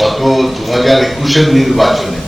গত দু হাজার একুশের নির্বাচনে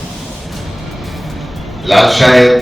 লাল সাহেব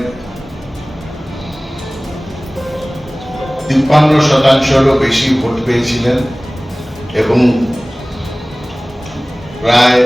তিপ্পান্ন শতাংশেরও বেশি ভোট পেয়েছিলেন এবং প্রায়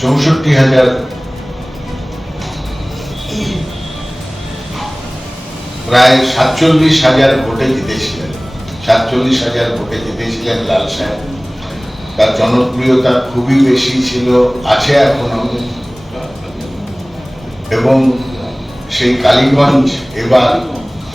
চৌষট্টি হাজার প্রায় সাতচল্লিশ হাজার ভোটে জিতেছিলেন, সাতচল্লিশ হাজার ভোটে জিতেছিলেন লাল সাহেব। তার জনপ্রিয়তা খুবই বেশি ছিল, আছে এখনও। এবং সেই কালীগঞ্জ এবার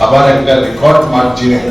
আবার একটা রেকর্ড মার্জিনে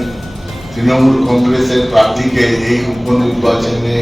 তৃণমূল কংগ্রেসের প্রার্থীকে এই উপনির্বাচনে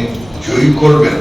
জয়ী করবেন,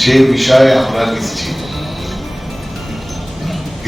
সে বিষয়ে আমরা নিশ্চিত।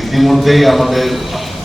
ইতিমধ্যেই আমাদের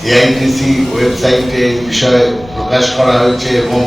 এআইটিসি ওয়েবসাইটে এই বিষয়ে প্রকাশ করা হয়েছে এবং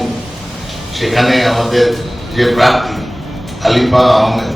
সেখানে আমাদের যে প্রার্থী আলিফা আহমেদ,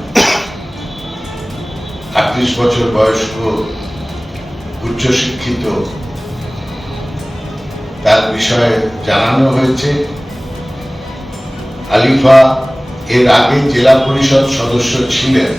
আটত্রিশ বছর বয়স্ক উচ্চশিক্ষিত তার বিষয়ে জানানো হয়েছে। আলিফা এর আগে জেলা পরিষদ সদস্য ছিলেন।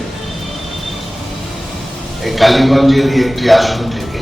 এই কালীগঞ্জেরই একটি আসন থেকে।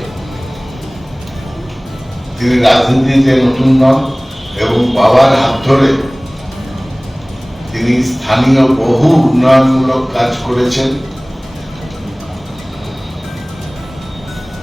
তিনি রাজনীতিতে নতুন নন এবং বাবার হাত ধরে তিনি স্থানীয় বহু উন্নয়নমূলক কাজ করেছেন।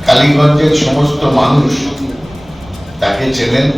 কালীগঞ্জের সমস্ত মানুষ তাকে চেনেন,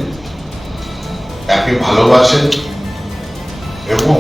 তাকে ভালোবাসেন এবং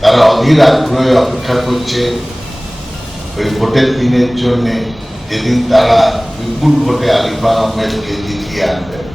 তারা অধীর আগ্রহে অপেক্ষা করছে ওই ভোটের দিনের জন্য যেদিন তারা বিপুল ভোটে আলিফা আহমেদকে জিতিয়ে আনবেন।